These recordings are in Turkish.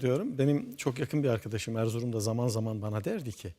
diyorum. Benim çok yakın bir arkadaşım Erzurum'da zaman zaman bana derdi ki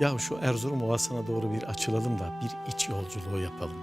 ya şu Erzurum Ovası'na doğru bir açılalım da bir iç yolculuğu yapalım.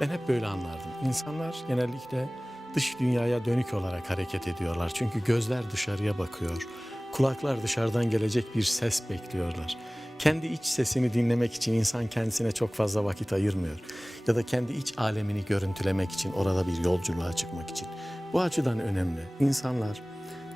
Ben hep böyle anlardım. İnsanlar genellikle dış dünyaya dönük olarak hareket ediyorlar. Çünkü gözler dışarıya bakıyor. Kulaklar dışarıdan gelecek bir ses bekliyorlar. Kendi iç sesini dinlemek için insan kendisine çok fazla vakit ayırmıyor. Ya da kendi iç alemini görüntülemek için, orada bir yolculuğa çıkmak için. Bu açıdan önemli. İnsanlar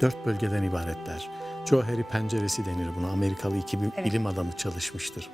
dört bölgeden ibaretler. Joe Harry penceresi denir buna. Amerikalı iki bi- bilim adamı çalışmıştır.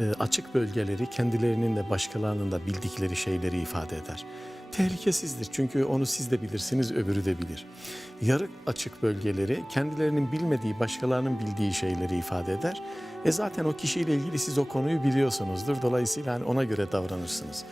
Ee, açık bölgeleri kendilerinin de başkalarının da bildikleri şeyleri ifade eder. Tehlikesizdir çünkü onu siz de bilirsiniz, öbürü de bilir. Yarı açık bölgeleri kendilerinin bilmediği, başkalarının bildiği şeyleri ifade eder. E zaten o kişiyle ilgili siz o konuyu biliyorsunuzdur. Dolayısıyla hani ona göre davranırsınız.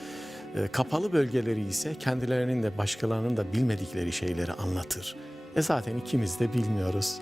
E, kapalı bölgeleri ise kendilerinin de başkalarının da bilmedikleri şeyleri anlatır. E zaten ikimiz de bilmiyoruz.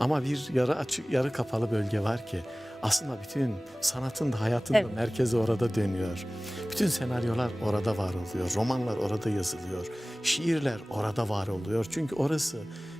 Ama bir yarı açık, yarı kapalı bölge var ki aslında bütün sanatın da hayatın da Evet. merkezi orada dönüyor. Bütün senaryolar orada var oluyor. Romanlar orada yazılıyor. Şiirler orada var oluyor. Çünkü orası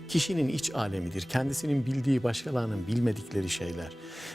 kişinin iç alemidir. Kendisinin bildiği başkalarının bilmedikleri şeyler.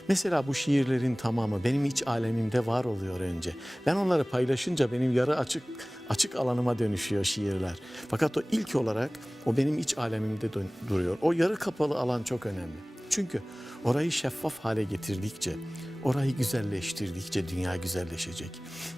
Mesela bu şiirlerin tamamı benim iç alemimde var oluyor önce. Ben onları paylaşınca benim yarı açık açık alanıma dönüşüyor şiirler. Fakat o ilk olarak o benim iç alemimde duruyor. O yarı kapalı alan çok önemli. Çünkü orayı şeffaf hale getirdikçe, orayı güzelleştirdikçe dünya güzelleşecek.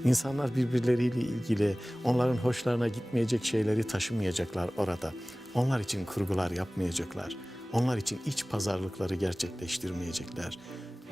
İnsanlar birbirleriyle ilgili onların hoşlarına gitmeyecek şeyleri taşımayacaklar orada. Onlar için kurgular yapmayacaklar. Onlar için iç pazarlıkları gerçekleştirmeyecekler.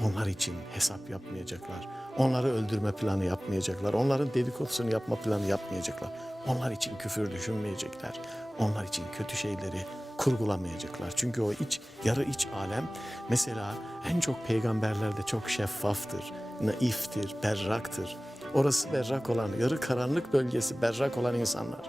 Onlar için hesap yapmayacaklar. Onları öldürme planı yapmayacaklar. Onların dedikodusunu yapma planı yapmayacaklar. Onlar için küfür düşünmeyecekler. Onlar için kötü şeyleri kurgulamayacaklar. Çünkü o iç, yarı iç alem mesela en çok peygamberlerde çok şeffaftır, naiftir, berraktır. Orası berrak olan, yarı karanlık bölgesi berrak olan insanlar.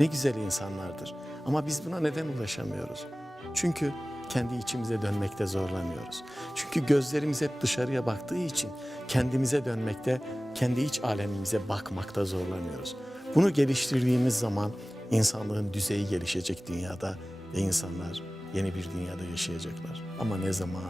Ne güzel insanlardır. Ama biz buna neden ulaşamıyoruz? Çünkü kendi içimize dönmekte zorlanıyoruz. Çünkü gözlerimiz hep dışarıya baktığı için kendimize dönmekte, kendi iç alemimize bakmakta zorlanıyoruz. Bunu geliştirdiğimiz zaman insanlığın düzeyi gelişecek dünyada ve insanlar yeni bir dünyada yaşayacaklar. Ama ne zaman?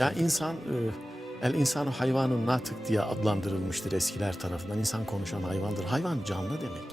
Ya insan, e, el insanı hayvanın natık diye adlandırılmıştır eskiler tarafından. İnsan konuşan hayvandır. Hayvan canlı demek.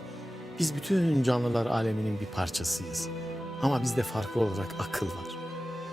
Biz bütün canlılar aleminin bir parçasıyız. Ama bizde farklı olarak akıl var.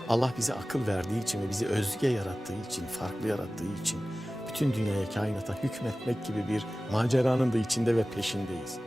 Allah bize akıl verdiği için ve bizi özge yarattığı için, farklı yarattığı için bütün dünyaya, kainata hükmetmek gibi bir maceranın da içinde ve peşindeyiz.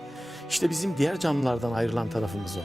İşte bizim diğer canlılardan ayrılan tarafımız o.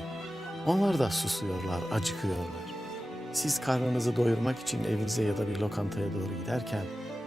Onlar da susuyorlar, acıkıyorlar. Siz karnınızı doyurmak için evinize ya da bir lokantaya doğru giderken,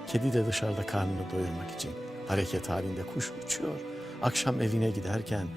kedi de dışarıda karnını doyurmak için hareket halinde kuş uçuyor. Akşam evine giderken,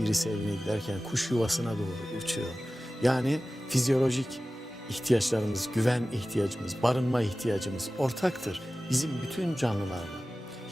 birisi evine giderken kuş yuvasına doğru uçuyor. Yani fizyolojik ihtiyaçlarımız, güven ihtiyacımız, barınma ihtiyacımız ortaktır. Bizim bütün canlılarla.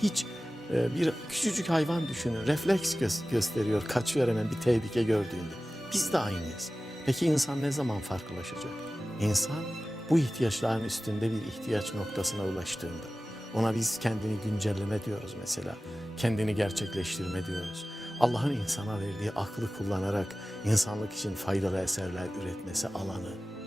Hiç e, bir küçücük hayvan düşünün, refleks gö- gösteriyor, kaçıyor hemen bir tehlike gördüğünde. Biz de aynıyız. Peki insan ne zaman farklılaşacak? İnsan bu ihtiyaçların üstünde bir ihtiyaç noktasına ulaştığında. Ona biz kendini güncelleme diyoruz mesela. Kendini gerçekleştirme diyoruz. Allah'ın insana verdiği aklı kullanarak insanlık için faydalı eserler üretmesi alanı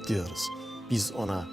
diyoruz. Biz ona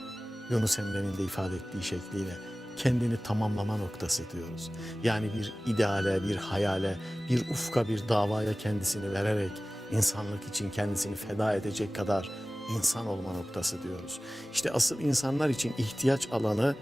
Yunus Emre'nin de ifade ettiği şekliyle kendini tamamlama noktası diyoruz. Yani bir ideale, bir hayale, bir ufka, bir davaya kendisini vererek insanlık için kendisini feda edecek kadar insan olma noktası diyoruz. İşte asıl insanlar için ihtiyaç alanı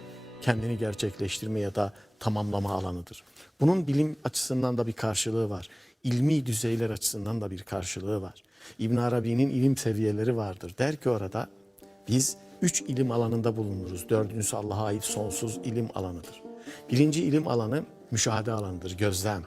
kendini gerçekleştirme ya da tamamlama alanıdır. Bunun bilim açısından da bir karşılığı var. İlmi düzeyler açısından da bir karşılığı var. İbn Arabi'nin ilim seviyeleri vardır. Der ki orada biz üç ilim alanında bulunuruz. Dördüncüsü Allah'a ait sonsuz ilim alanıdır. Birinci ilim alanı müşahede alanıdır, gözlem.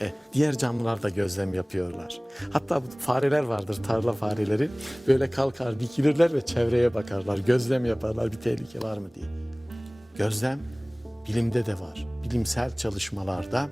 E, diğer canlılar da gözlem yapıyorlar. Hatta fareler vardır, tarla fareleri. Böyle kalkar, dikilirler ve çevreye bakarlar, gözlem yaparlar bir tehlike var mı diye. Gözlem bilimde de var. Bilimsel çalışmalarda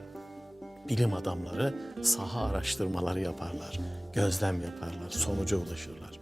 bilim adamları saha araştırmaları yaparlar. Gözlem yaparlar, sonuca ulaşırlar.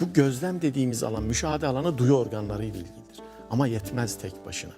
Bu gözlem dediğimiz alan, müşahede alanı duyu organlarıyla ilgilidir. Ama yetmez tek başına.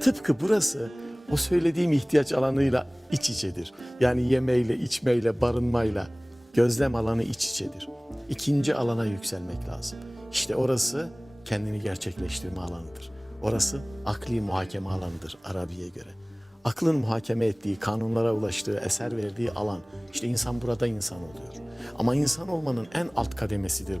Tıpkı burası o söylediğim ihtiyaç alanıyla iç içedir. Yani yemeyle, içmeyle, barınmayla gözlem alanı iç içedir. İkinci alana yükselmek lazım. İşte orası kendini gerçekleştirme alanıdır. Orası akli muhakeme alanıdır Arabi'ye göre. Aklın muhakeme ettiği, kanunlara ulaştığı, eser verdiği alan. İşte insan burada insan oluyor. Ama insan olmanın en alt kademesidir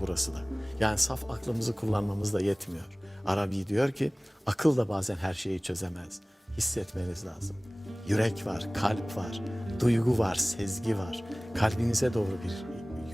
burası da. Yani saf aklımızı kullanmamız da yetmiyor. Arabi diyor ki akıl da bazen her şeyi çözemez. Hissetmeniz lazım. Yürek var, kalp var, duygu var, sezgi var. Kalbinize doğru bir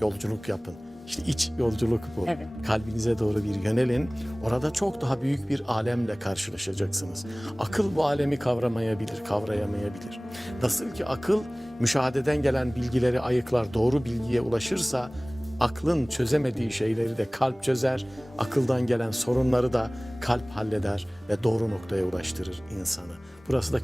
yolculuk yapın. İşte iç yolculuk bu. Evet. Kalbinize doğru bir yönelin. Orada çok daha büyük bir alemle karşılaşacaksınız. Akıl bu alemi kavramayabilir, kavrayamayabilir. Nasıl ki akıl müşahededen gelen bilgileri ayıklar, doğru bilgiye ulaşırsa aklın çözemediği şeyleri de kalp çözer. Akıldan gelen sorunları da kalp halleder ve doğru noktaya ulaştırır insanı. Burası da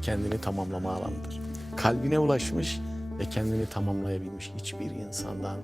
kendini tamamlama alanıdır. Kalbine ulaşmış ve kendini tamamlayabilmiş hiçbir insandan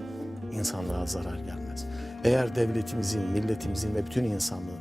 insanlığa zarar gelmez. Eğer devletimizin, milletimizin ve bütün insanlığın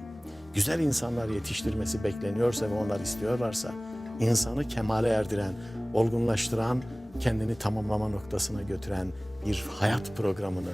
güzel insanlar yetiştirmesi bekleniyorsa ve onlar istiyorlarsa insanı kemale erdiren, olgunlaştıran, kendini tamamlama noktasına götüren bir hayat programını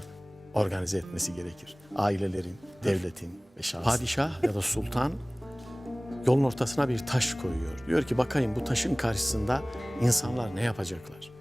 organize etmesi gerekir. Ailelerin, devletin ve şahsın. Padişah ya da sultan yolun ortasına bir taş koyuyor. Diyor ki bakayım bu taşın karşısında insanlar ne yapacaklar?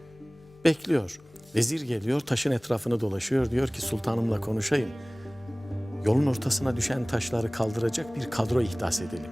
Bekliyor. Vezir geliyor taşın etrafını dolaşıyor. Diyor ki sultanımla konuşayım. Yolun ortasına düşen taşları kaldıracak bir kadro ihdas edelim.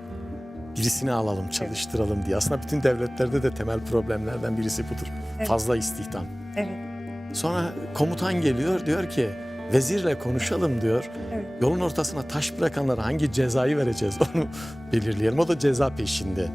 Birisini alalım, çalıştıralım diye. Aslında bütün devletlerde de temel problemlerden birisi budur. Fazla istihdam. Evet. Sonra komutan geliyor diyor ki vezirle konuşalım diyor. Evet. Yolun ortasına taş bırakanlara hangi cezayı vereceğiz onu belirleyelim. O da ceza peşinde.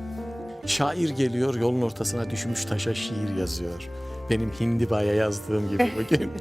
Şair geliyor yolun ortasına düşmüş taşa şiir yazıyor. Benim Hindiba'ya yazdığım gibi bugün.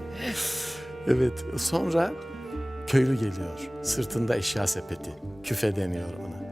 evet sonra köylü geliyor. Sırtında eşya sepeti. Küfe deniyor ona.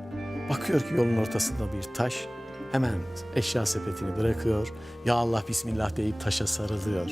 Bakıyor ki yolun ortasında bir taş. Hemen eşya sepetini bırakıyor. Ya Allah Bismillah deyip taşa sarılıyor.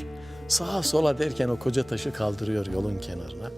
Sağa sola derken o koca taşı kaldırıyor yolun kenarına.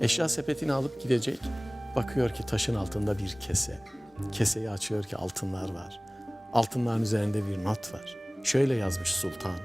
Eşya sepetini alıp gidecek. Bakıyor ki taşın altında bir kese. Keseyi açıyor ki altınlar var. Altınların üzerinde bir not var. Şöyle yazmış sultan.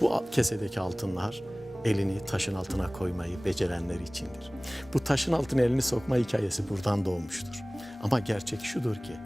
Bu kesedeki altınlar elini taşın altına koymayı becerenler içindir. Bu taşın altına elini sokma hikayesi buradan doğmuştur. Ama gerçek şudur ki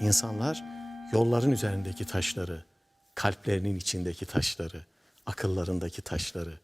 insanlar yolların üzerindeki taşları, kalplerinin içindeki taşları, akıllarındaki taşları,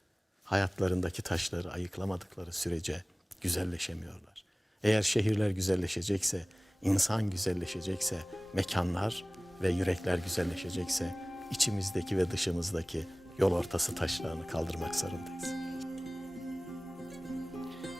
hayatlarındaki taşları ayıklamadıkları sürece güzelleşemiyorlar. Eğer şehirler güzelleşecekse, insan güzelleşecekse, mekanlar ve yürekler güzelleşecekse içimizdeki ve dışımızdaki yol ortası taşlarını kaldırmak zorundayız.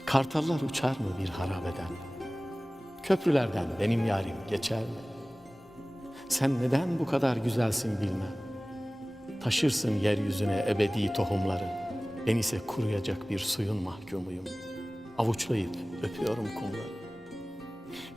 Kartallar uçar mı bir harabeden? Köprülerden benim yarim geçer mi? Sen neden bu kadar güzelsin bilmem. Taşırsın yeryüzüne ebedi tohumları. Ben ise kuruyacak bir suyun mahkumuyum. Avuçlayıp öpüyorum kumları.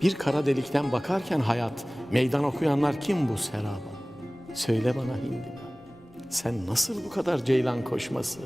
Bir kara delikten bakarken hayat, meydan okuyanlar kim bu seraba? Söyle bana hindiba. Sen nasıl bu kadar ceylan koşması?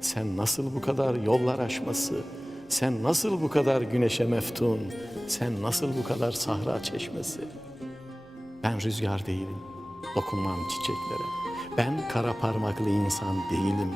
Sen nasıl bu kadar yollar aşması? Sen nasıl bu kadar güneşe meftun? Sen nasıl bu kadar sahra çeşmesi? Ben rüzgar değilim, dokunmam çiçeklere. Ben kara parmaklı insan değilim.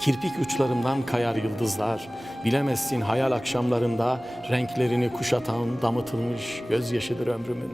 Kirpik uçlarımdan kayar yıldızlar. Bilemezsin hayal akşamlarında renklerini kuşatan damıtılmış gözyaşıdır ömrümün.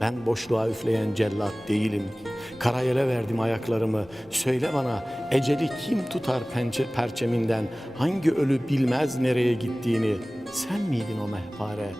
Ben boşluğa üfleyen cellat değilim. Karayele verdim ayaklarımı. Söyle bana eceli kim tutar pençe, perçeminden? Hangi ölü bilmez nereye gittiğini? Sen miydin o mehpare?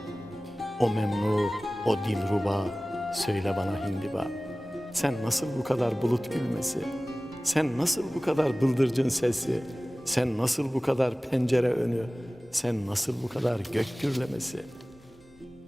O memnu, o dilruba. Söyle bana hindiba. Sen nasıl bu kadar bulut gülmesi? Sen nasıl bu kadar bıldırcın sesi? Sen nasıl bu kadar pencere önü? Sen nasıl bu kadar gök gürlemesi?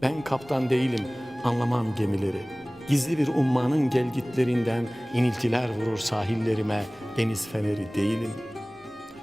Ben kaptan değilim, anlamam gemileri. Gizli bir ummanın gelgitlerinden iniltiler vurur sahillerime, deniz feneri değilim.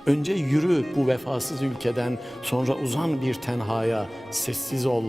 Önce yürü bu vefasız ülkeden, sonra uzan bir tenhaya, sessiz ol.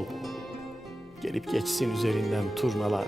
Gelip geçsin üzerinden turnalar.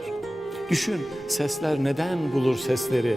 Düşün sesler neden bulur sesleri?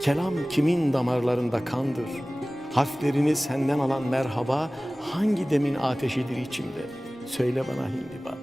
Kelam kimin damarlarında kandır? Harflerini senden alan merhaba hangi demin ateşidir içimde? Söyle bana hindiba.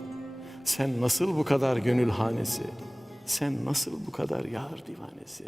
Sen nasıl bu kadar gönül hanesi? Sen nasıl bu kadar yar divanesi?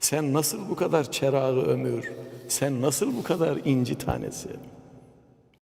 Sen nasıl bu kadar çerağı ömür? Sen nasıl bu kadar inci tanesi?